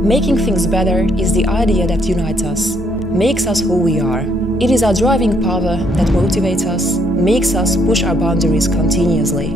Making things better is the idea that unites us, makes us who we are. It is our driving power that motivates us, makes us push our boundaries continuously.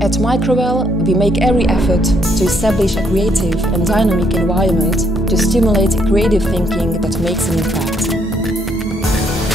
At Microwell, we make every effort to establish a creative and dynamic environment to stimulate creative thinking that makes an impact.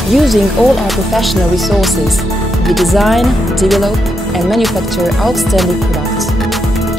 Using all our professional resources, we design, develop and manufacture outstanding products.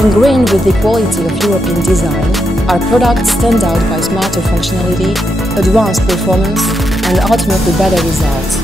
Ingrained with the quality of European design, our products stand out by smarter functionality, advanced performance and ultimately better results.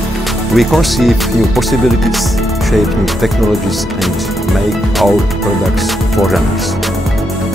We conceive new possibilities, shape new technologies and make our products for runners.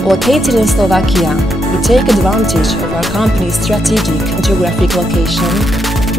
Located in Slovakia, we take advantage of our company's strategic geographic location,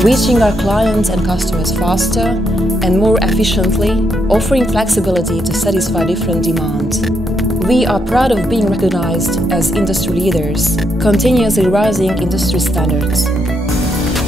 reaching our clients and customers faster and more efficiently, offering flexibility to satisfy different demands. We are proud of being recognized as industry leaders, continuously rising industry standards.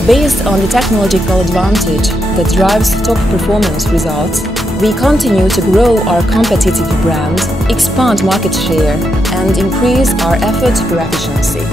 Based on the technological advantage that drives top performance results, we continue to grow our competitive brand, expand market share, and increase our efforts for efficiency.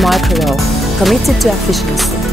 Microwell, committed to efficiency.